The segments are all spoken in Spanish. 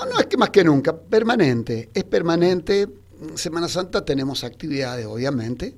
No, no, es que más que nunca, permanente, es permanente. Semana Santa tenemos actividades, obviamente,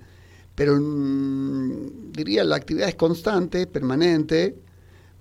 pero mm, diría la actividad es constante, permanente,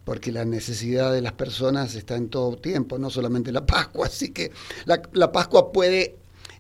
porque la necesidad de las personas está en todo tiempo, no solamente la Pascua, así que la, Pascua puede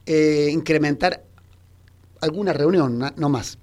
eh, incrementar alguna reunión, no más.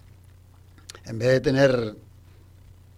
En vez de tener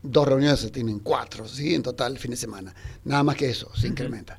dos reuniones, se tienen cuatro, ¿sí? En total, el fin de semana. Nada más que eso, se incrementa.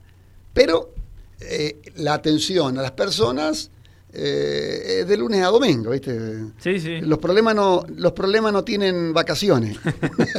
Pero eh, la atención a las personas eh, es de lunes a domingo, ¿viste? Sí, sí. Los problemas no, los problemas no tienen vacaciones.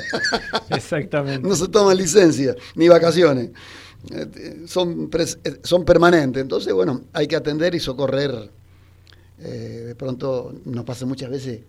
Exactamente. no se toman licencia ni vacaciones. Eh, son, son permanentes. Entonces, bueno, hay que atender y socorrer. de pronto nos pasa muchas veces,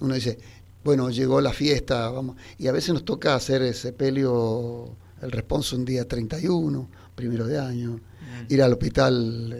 uno dice, bueno, llegó la fiesta, vamos, y a veces nos toca hacer ese pelio, el responso un día 31, primero de año, mm. ir al hospital.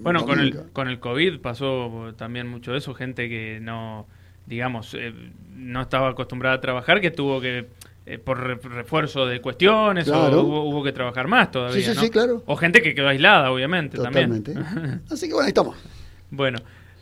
bueno, con el, con el COVID pasó también mucho de eso, gente que no, digamos, eh, no estaba acostumbrada a trabajar, que tuvo que, eh, por refuerzo de cuestiones, o hubo, que trabajar más todavía. Sí, sí, sí, claro. O gente que quedó aislada, obviamente, Totalmente. Así que bueno, ahí estamos. Bueno.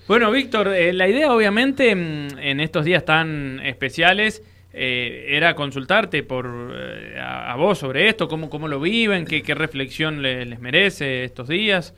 Bueno, Víctor, eh, la idea obviamente mm, en estos días tan especiales eh, era consultarte por eh, a, vos sobre esto, cómo, cómo lo viven, qué, reflexión les merece estos días.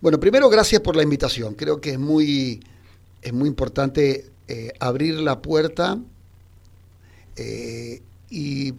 Bueno, primero gracias por la invitación. Creo que es muy, es muy importante abrir la puerta y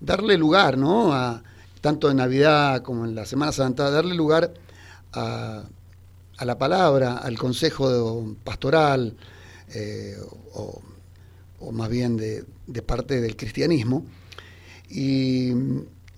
darle lugar, ¿no? A, tanto en Navidad como en la Semana Santa, darle lugar a a la palabra, al consejo pastoral, eh, o, más bien de, parte del cristianismo. Y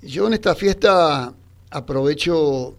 yo en esta fiesta aprovecho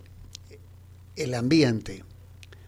el ambiente,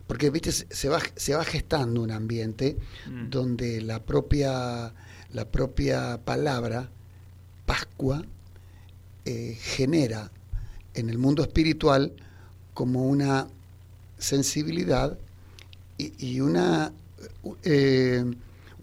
porque viste se va, se va gestando un ambiente mm. donde la propia, la propia palabra Pascua eh, genera en el mundo espiritual como una sensibilidad y, una, eh,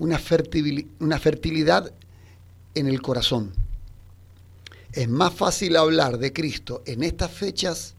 una, fertilidad en el corazón. Es más fácil hablar de Cristo en estas fechas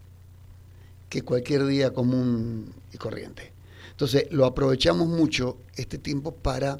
que cualquier día común y corriente. Entonces lo aprovechamos mucho este tiempo para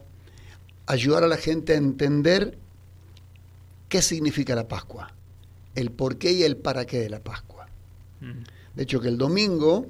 ayudar a la gente a entender qué significa la Pascua, el por qué y el para qué de la Pascua. De hecho que el domingo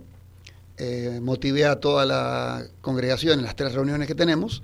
eh, motivé a toda la congregación en las tres reuniones que tenemos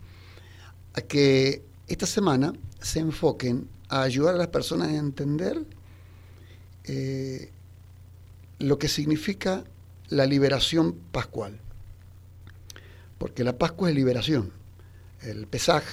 a que esta semana se enfoquen a ayudar a las personas a entender eh, lo que significa la liberación pascual. Porque la Pascua es liberación. El Pesaj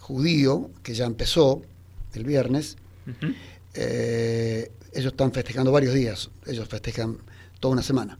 judío, que ya empezó el viernes, eh, ellos están festejando varios días, ellos festejan toda una semana.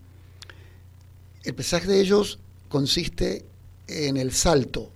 El pesaje de ellos consiste en el salto,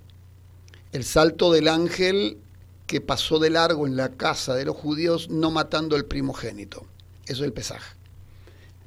el salto del ángel que pasó de largo en la casa de los judíos no matando al primogénito. Eso es el pesaje,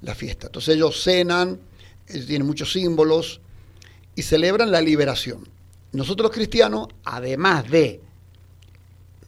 la fiesta. Entonces ellos cenan, ellos tienen muchos símbolos y celebran la liberación. Nosotros los cristianos, además de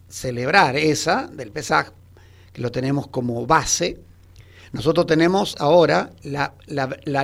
celebrar esa del pesaje, que lo tenemos como base, nosotros tenemos ahora la,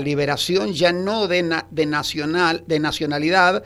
liberación ya no de, de, nacional, de nacionalidad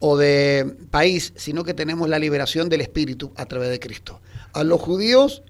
o de país, sino que tenemos la liberación del espíritu a través de Cristo. A los judíos,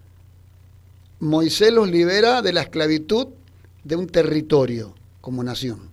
Moisés los libera de la esclavitud de un territorio como nación.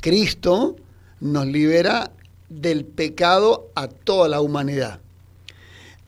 Cristo nos libera del pecado a toda la humanidad.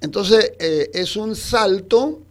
Entonces eh, es un salto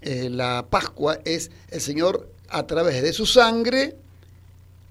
eh, la Pascua es el Señor a través de su sangre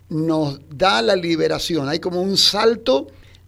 nos da la liberación. Hay como un salto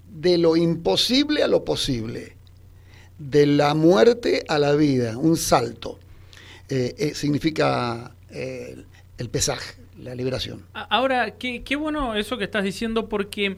de lo imposible a lo posible, de la muerte a la vida, un salto. Eh, eh, significa el pesaje, la liberación. Ahora, qué, bueno eso que estás diciendo porque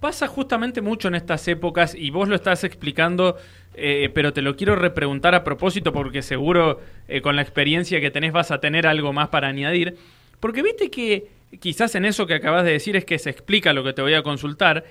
pasa justamente mucho en estas épocas y vos lo estás explicando eh, pero te lo quiero repreguntar a propósito porque seguro eh, con la experiencia que tenés vas a tener algo más para añadir. Porque viste que quizás en eso que acabas de decir es que se explica lo que te voy a consultar.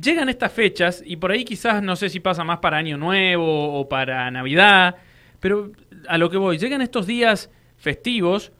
Llegan estas fechas y por ahí quizás no sé si pasa más para Año Nuevo o para Navidad, pero a lo que voy, llegan estos días festivos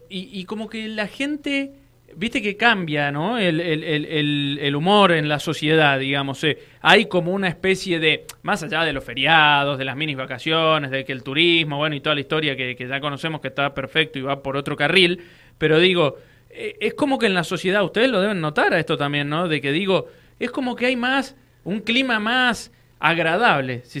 y, como que la gente, viste que cambia, ¿no? El, humor en la sociedad, digamos. Eh. hay como una especie de, más allá de los feriados, de las mini vacaciones, de que el turismo, bueno, y toda la historia que, que ya conocemos que está perfecto y va por otro carril, pero digo, eh, es como que en la sociedad, ustedes lo deben notar a esto también, ¿no? De que digo, es como que hay más, un clima más agradable, si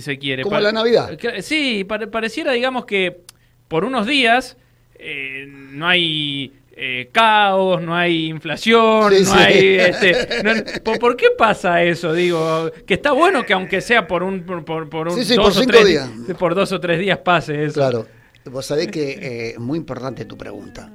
se quiere. Como la Navidad. sí, pareciera, digamos, que por unos días eh, no hay eh, caos, no hay inflación, no hay... Este, ¿por, qué pasa eso? Digo, que está bueno que aunque sea por un... Por, por un dos o tres, días. Por dos o tres días pase eso. Claro. Vos sabés que es muy importante tu pregunta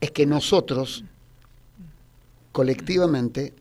es que nosotros colectivamente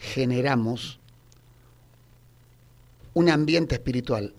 generamos un ambiente espiritual.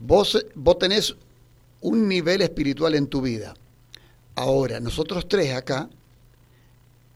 Vos, vos tenés un nivel espiritual en tu vida. Ahora, nosotros tres acá,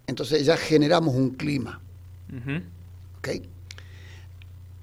entonces ya generamos un clima.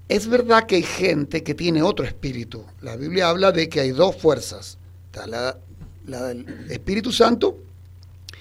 Es verdad que hay gente que tiene otro espíritu. La Biblia habla de que hay dos fuerzas. Está la, la del Espíritu Santo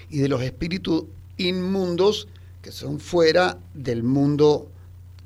y de los espíritus inmundos que son fuera del mundo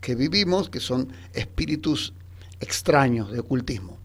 que vivimos, que son espíritus extraños de ocultismo.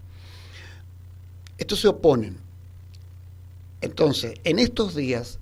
Estos se oponen. Entonces, en estos días,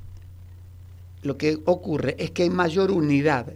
lo que ocurre es que hay mayor unidad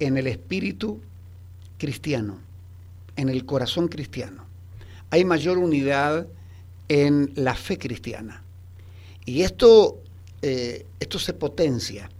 en el espíritu cristiano, en el corazón cristiano. Hay mayor unidad en la fe cristiana. Y esto eh, esto se potencia.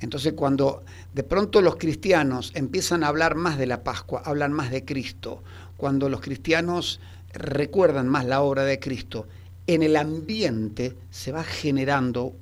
Entonces cuando de pronto los cristianos empiezan a hablar más de la Pascua, hablan más de Cristo, cuando los cristianos recuerdan más la obra de Cristo, en el ambiente se va generando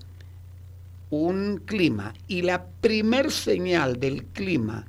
un clima y la primer señal del clima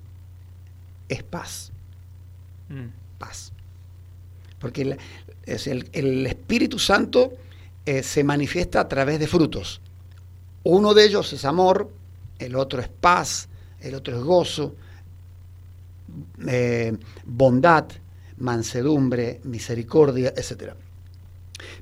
es paz. Mm. Paz. Porque el, es el, Espíritu Santo eh, se manifiesta a través de frutos. Uno de ellos es amor, el otro es paz, el otro es gozo, eh, bondad, mansedumbre, misericordia, etc.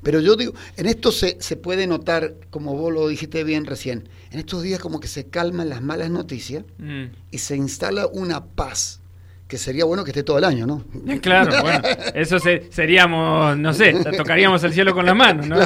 Pero yo digo, en esto se, se, puede notar, como vos lo dijiste bien recién, en estos días como que se calman las malas noticias mm. y se instala una paz que sería bueno que esté todo el año, ¿no? Claro, bueno, eso seríamos, no sé, tocaríamos el cielo con las manos, ¿no?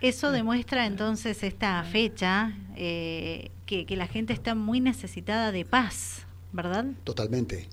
Eso demuestra entonces esta fecha eh, que, la gente está muy necesitada de paz, ¿verdad? Totalmente.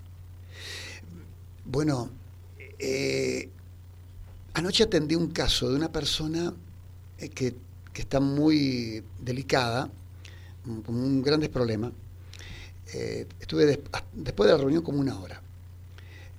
Bueno, eh, anoche atendí un caso de una persona eh, que, está muy delicada, con un grandes problema. estuve después de la reunión como una hora.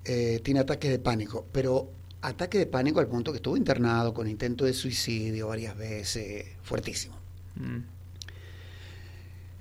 tiene ataques de pánico, pero ataque de pánico al punto que estuvo internado con intento de suicidio varias veces, fuertísimo. Mm.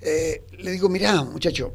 Eh, le digo, mirá, muchacho,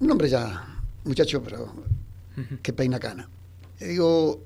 un hombre ya, muchacho, pero que peina cana. Le digo,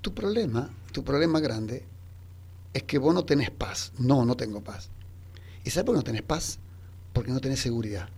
tu problema, tu problema grande es que vos no tenés paz. No, no tengo paz. ¿Y sabes por qué no tenés paz? Porque no tenés seguridad,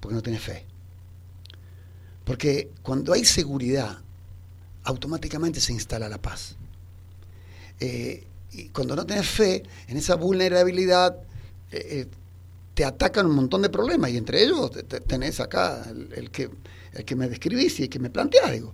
porque no tenés fe. Porque cuando hay seguridad, automáticamente se instala la paz. Eh, y cuando no tienes fe en esa vulnerabilidad, eh, eh, te atacan un montón de problemas y entre ellos tenés acá el, que, el que me describís y el que me planteás, digo.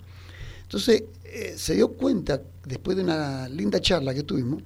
Entonces, se dio cuenta, después de una linda charla que tuvimos,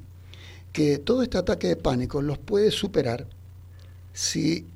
que todo este ataque de pánico los puede superar si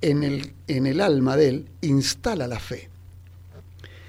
en el, en el alma de él instala la fe.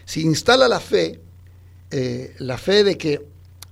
Si instala la fe, eh, la fe de que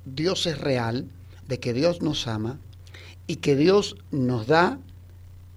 Dios es real, de que Dios nos ama y que Dios nos da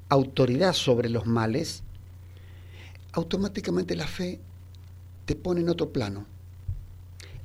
autoridad sobre los males, automáticamente la fe te pone en otro plano.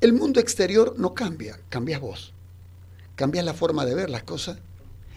El mundo exterior no cambia, cambias vos. Cambias la forma de ver las cosas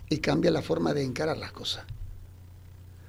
y cambia la forma de encarar las cosas.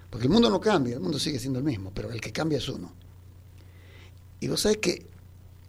Porque el mundo no cambia, el mundo sigue siendo el mismo, pero el que cambia es uno. Y vos sabés que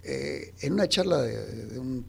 eh, en una charla de, un,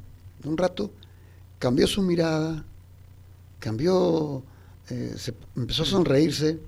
rato, cambió su mirada, cambió, eh, se, empezó a sonreírse,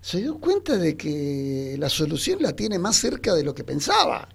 se dio cuenta de que la solución la tiene más cerca de lo que pensaba,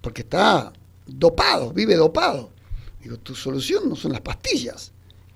porque está dopado, vive dopado. Digo, tu solución no son las pastillas.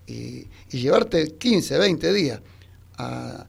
y, llevarte 15, 20 días a,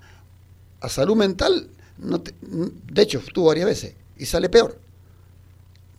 salud mental, no de hecho, estuvo varias veces y sale peor.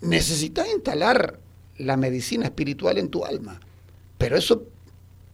Necesitas instalar la medicina espiritual en tu alma, pero eso,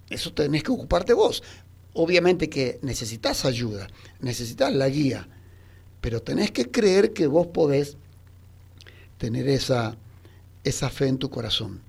eso tenés que ocuparte vos. Obviamente que necesitas ayuda, necesitas la guía, pero tenés que creer que vos podés tener esa, esa fe en tu corazón.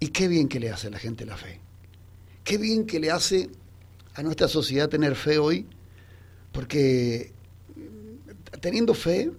Y qué bien que le hace a la gente la fe. Qué bien que le hace a nuestra sociedad tener fe hoy, porque teniendo fe,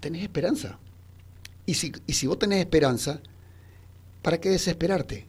tenés esperanza. Y si, y si vos tenés esperanza, ¿para qué desesperarte?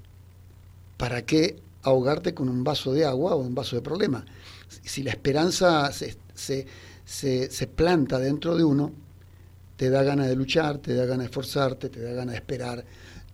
¿Para qué ahogarte con un vaso de agua o un vaso de problema? Si la esperanza se, se, se, se planta dentro de uno, te da ganas de luchar, te da ganas de esforzarte, te da ganas de esperar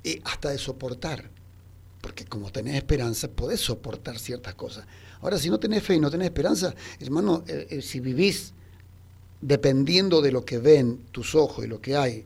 y hasta de soportar porque como tenés esperanza, podés soportar ciertas cosas. Ahora, si no tenés fe y no tenés esperanza, hermano, eh, eh, si vivís dependiendo de lo que ven tus ojos y lo que hay,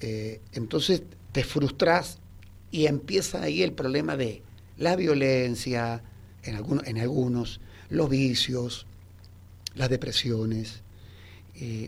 eh, entonces te frustras y empieza ahí el problema de la violencia, en, algunos, en algunos los vicios, las depresiones,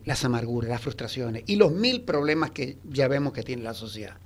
las amarguras, las frustraciones y los mil problemas que ya vemos que tiene la sociedad.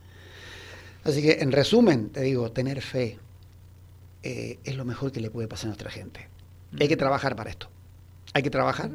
Así que, en resumen, te digo, tener fe eh, es lo mejor que le puede pasar a nuestra gente. Hay que trabajar para esto. Hay que trabajar.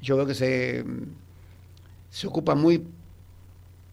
Yo veo que se, se ocupa muy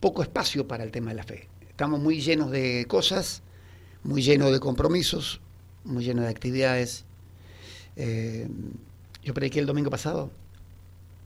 poco espacio para el tema de la fe. Estamos muy llenos de cosas, muy llenos de compromisos, muy llenos de actividades. Eh, yo prediqué el domingo pasado.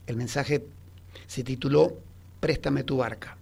El mensaje se tituló Préstame tu barca.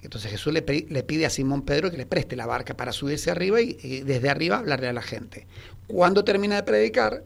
Entonces Jesús le, pide a Simón Pedro que le preste la barca para subirse arriba y, desde arriba hablarle a la gente. Cuando termina de predicar,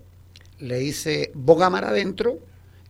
le dice, boga mar adentro,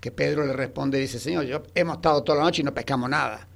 que Pedro le responde dice, Señor, yo hemos estado toda la noche y no pescamos nada.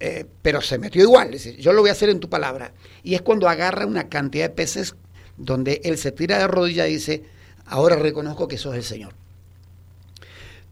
Eh, pero se metió igual, dice, yo lo voy a hacer en tu palabra. Y es cuando agarra una cantidad de peces donde él se tira de rodillas y dice, ahora reconozco que sos el Señor.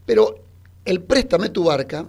Pero el préstame tu barca,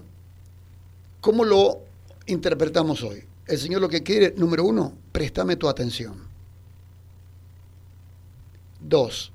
¿cómo lo interpretamos hoy? El Señor lo que quiere, número uno, préstame tu atención. Dos,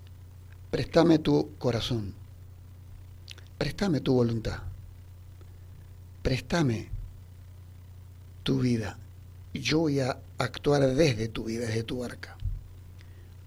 préstame tu corazón. Préstame tu voluntad. Préstame tu vida. Yo voy a actuar desde tu vida, desde tu barca.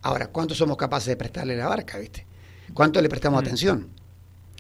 Ahora, ¿cuántos somos capaces de prestarle la barca, viste? ¿Cuánto le prestamos mm. atención?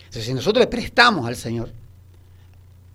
si nosotros le prestamos al Señor,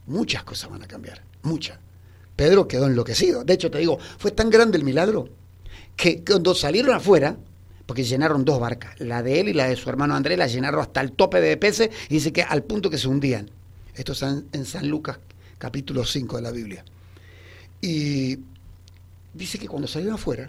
muchas cosas van a cambiar mucha. Pedro quedó enloquecido. De hecho, te digo, fue tan grande el milagro que cuando salieron afuera, porque llenaron dos barcas, la de él y la de su hermano Andrés, la llenaron hasta el tope de peces y dice que al punto que se hundían. Esto es en San Lucas capítulo 5 de la Biblia. Y dice que cuando salieron afuera,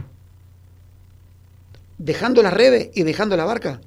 dejando las redes y dejando la barca,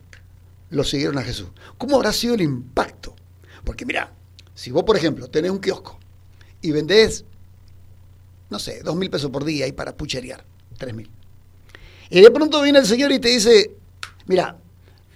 lo siguieron a Jesús. ¿Cómo habrá sido el impacto? Porque mira, si vos, por ejemplo, tenés un kiosco y vendés, no sé, dos mil pesos por día y para pucherear, tres mil. Y de pronto viene el señor y te dice, mira,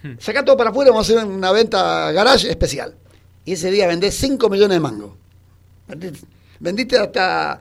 hmm. saca todo para afuera, vamos a hacer una venta garage especial. Y ese día vendés 5 millones de mangos. Vendiste hasta,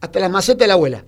hasta las macetas de la abuela.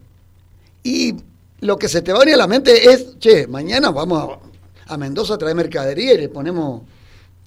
Y lo que se te va a venir a la mente es, che, mañana vamos a, a Mendoza a traer mercadería y le ponemos,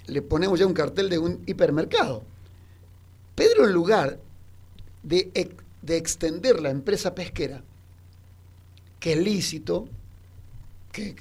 le ponemos ya un cartel de un hipermercado. Pedro en lugar de, extender la empresa pesquera, que es lícito, que,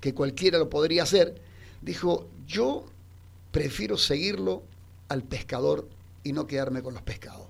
que cualquiera lo podría hacer, dijo, yo prefiero seguirlo al pescador y no quedarme con los pescados.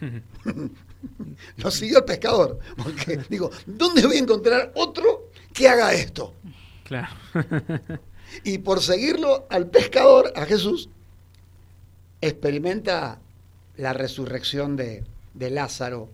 lo siguió el pescador, porque digo, ¿dónde voy a encontrar otro que haga esto? Claro. y por seguirlo al pescador, a Jesús, experimenta la resurrección de, Lázaro,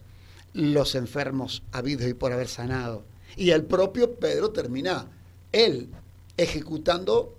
los enfermos habidos y por haber sanado. Y el propio Pedro termina, él, ejecutando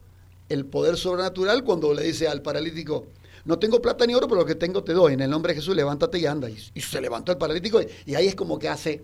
el poder sobrenatural cuando le dice al paralítico, no tengo plata ni oro, pero lo que tengo te doy. En el nombre de Jesús, levántate y anda. Y, se levantó el paralítico y, ahí es como que hace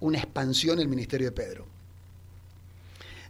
una expansión el ministerio de Pedro.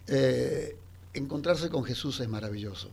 Eh, encontrarse con Jesús es maravilloso.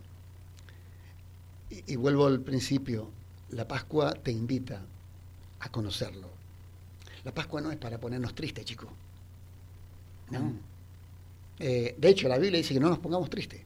y vuelvo al principio, la Pascua te invita a conocerlo. La Pascua no es para ponernos tristes, chicos. No. Eh, de hecho, la Biblia dice que no nos pongamos tristes.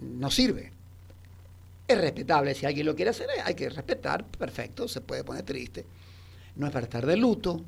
No sirve. Es respetable, si alguien lo quiere hacer, hay que respetar, perfecto, se puede poner triste. No es para estar de luto,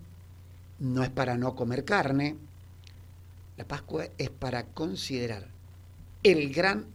no es para no comer carne. La Pascua es para considerar el gran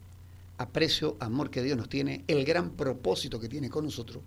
aprecio, amor que Dios nos tiene, el gran propósito que tiene con nosotros.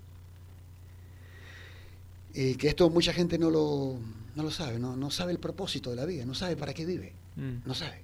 Y que esto mucha gente no lo, no lo sabe, no, no sabe el propósito de la vida, no sabe para qué vive, Mm. no sabe.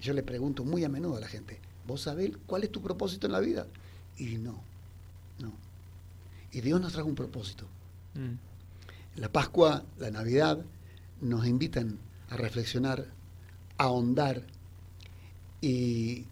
Yo le pregunto muy a menudo a la gente, ¿vos sabés cuál es tu propósito en la vida? Y no, no. Y Dios nos trajo un propósito. Mm. La Pascua, la Navidad, nos invitan a reflexionar, a ahondar y,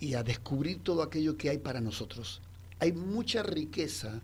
y a descubrir todo aquello que hay para nosotros. Hay mucha riqueza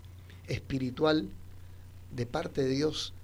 espiritual de parte de Dios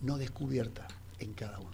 no descubierta en cada uno.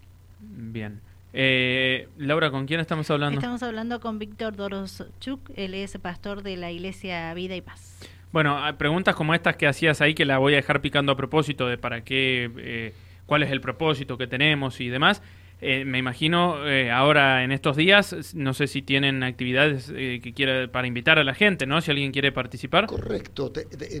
Bien. Eh, Laura, ¿con quién estamos hablando? Estamos hablando con Víctor Doroschuk, él es pastor de la Iglesia Vida y Paz. Bueno, hay preguntas como estas que hacías ahí que la voy a dejar picando a propósito de para qué, eh, cuál es el propósito que tenemos y demás. Eh, me imagino eh, ahora en estos días, no sé si tienen actividades eh, que quiera para invitar a la gente, ¿no? Si alguien quiere participar. Correcto. Te- te-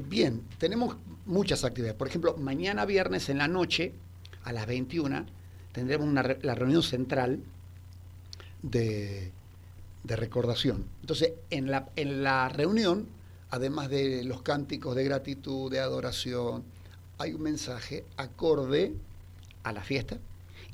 bien, tenemos muchas actividades. Por ejemplo, mañana viernes en la noche, a las 21, tendremos una la reunión central de, de recordación. Entonces, en la, en la reunión, además de los cánticos de gratitud, de adoración, hay un mensaje acorde a la fiesta.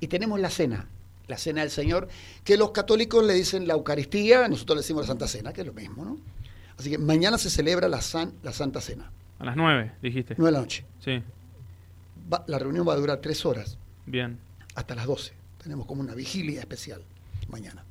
Y tenemos la cena, la cena del Señor, que los católicos le dicen la Eucaristía, nosotros le decimos la Santa Cena, que es lo mismo, ¿no? Así que mañana se celebra la, san- la Santa Cena, A las nueve, dijiste. 9 de la noche. Sí, Va- la reunión va a durar tres horas, bien. Hasta las 12. Tenemos como una vigilia especial mañana.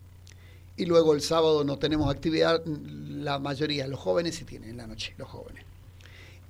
Y luego el sábado no tenemos actividad, la mayoría, los jóvenes sí tienen en la noche, los jóvenes.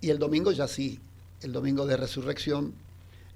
Y el domingo ya sí, el domingo de resurrección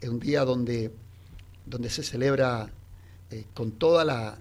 es un día donde, donde se celebra eh, con, toda la,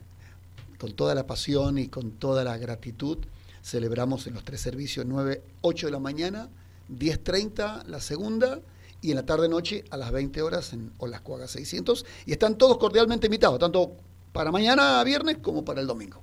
con toda la pasión y con toda la gratitud. Celebramos en los tres servicios 9, 8 de la mañana, 10.30 la segunda y en la tarde-noche a las 20 horas en Olas Cuagas 600. Y están todos cordialmente invitados, tanto para mañana viernes como para el domingo.